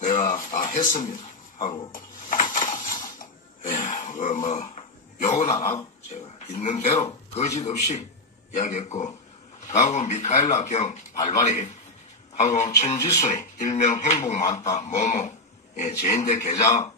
내가 다 했습니다. 하고, 예, 그 뭐, 욕은 안 하고, 제가 있는 대로 거짓 없이 이야기했고, 하고 미카엘라 경 발발이, 하고 천지순이 일명 행복 많다, 모모, 예, 제인대 계좌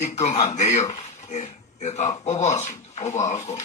입금한 내역, 예, 예, 다 뽑아왔습니다. 뽑아왔고,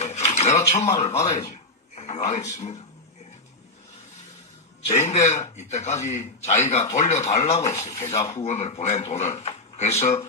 예, 내가 천만 원을 받아야죠. 예, 요 안에 있습니다. 제인데 이때까지 자기가 돌려달라고 했어요. 계좌 후원을 보낸 돈을. 그래서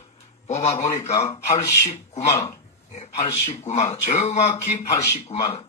뽑아보니까 89만 원. 예, 89만 원. 정확히 89만 원.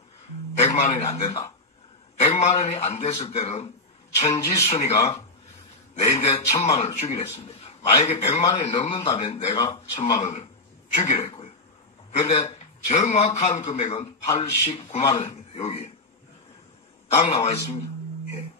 100만 원이 안 된다. 100만 원이 안 됐을 때는 천지순이가 내인데 천만 원을 주기로 했습니다. 만약에 100만 원이 넘는다면 내가 천만 원을 주기로 했고요. 그런데 정확한 금액은 89만 원입니다. 여기. 딱 나와 있습니다. 예.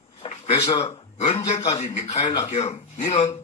그래서 언제까지 미카엘라 경, 니는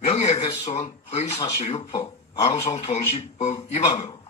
명예훼손 허위사실 유포, 방송통신법 위반으로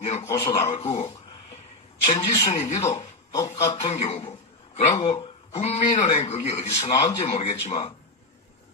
니는 고소당할 거고, 천지순이 니도 똑같은 경우고, 그리고 국민은행 그게 어디서 나온지 모르겠지만,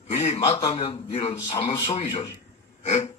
그게 맞다면 니는 사무소 위조지. 예?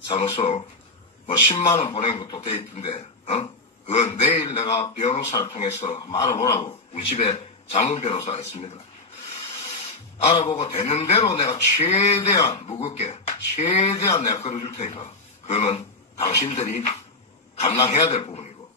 사무소, 뭐 10만원 보낸 것도 돼 있던데, 어? 그건 내일 내가 변호사를 통해서 한번 알아보라고 우리 집에 자문 변호사가 있습니다. 알아보고 되는 대로 내가 최대한 무겁게, 최대한 내가 끌어줄 테니까, 그거는 당신들이 감당해야 될 부분이고.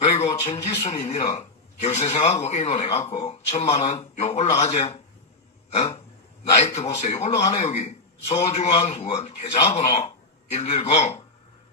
그리고 천지순이 니는 경선생하고 의논해갖고, 천만원 요 올라가지? 어? 나이트 보세요. 요 올라가네, 여기. 소중한 후원, 계좌번호 110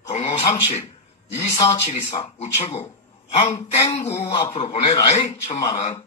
0037 24723 우체국 황땡구 앞으로 보내라이 천만원.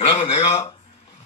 그러면 내가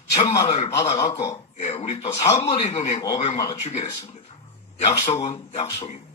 천만 원을 받아갖고, 예, 우리 또 사머리 누님 500만 원 주기로 했습니다. 약속은 약속입니다.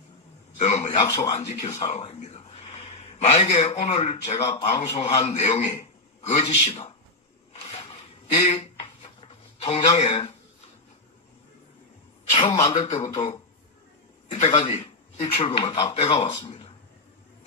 저는 뭐 약속 안 지킬 사람 아닙니다. 만약에 오늘 제가 방송한 내용이 거짓이다. 이 통장에 처음 만들 때부터 이때까지 입출금을 다 빼가 왔습니다.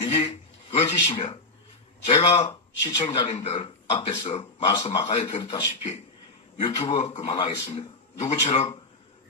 이게 거짓이면 제가 시청자님들 앞에서 말씀 아까 드렸다시피 유튜브 그만하겠습니다. 누구처럼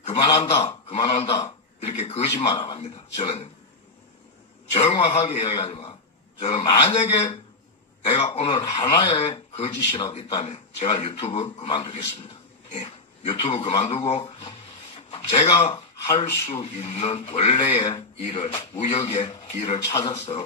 그만한다, 그만한다 이렇게 거짓말 안 합니다. 저는 정확하게 이야기하지만 저는 만약에 내가 오늘 하나의 거짓이라도 있다면 제가 유튜브 그만두겠습니다. 예, 유튜브 그만두고 제가 할 수 있는 원래의 일을 무역의 일을 찾아서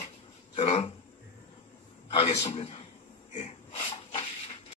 저는 가겠습니다.